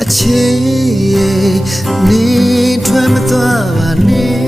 အချေးနေထွက်မသွားပါနဲ့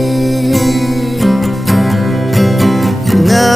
ငါ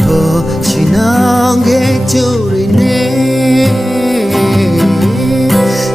တို့ချီနောင်ခဲ့ကြရနေ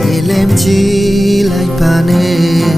လေလမ်းကြည့်လိုက်ပါနဲ့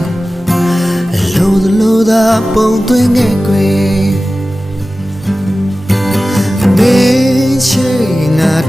လုံးလုံးသာပုံသွင်းခဲ့ကွယ်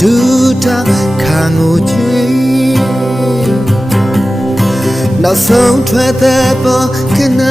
ဒူတာခံကိုကြွေနောက်ဆုံးထွက်တဲ့ပေါ်ခဏ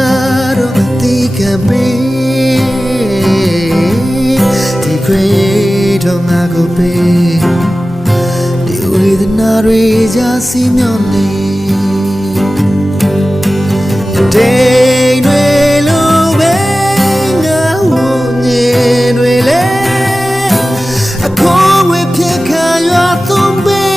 တော့ဒီကံပေးဒီခွေတော့ငါကိုပေးဒီဝေဒနာတွေကြစီမြော့နေ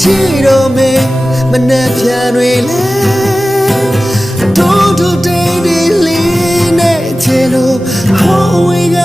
ရှိတော့မေမနှက်ဖြန်တွေလဲတို့တို့တိတ်တိတ်လေးနဲ့ချေလို့ဟောဝေးက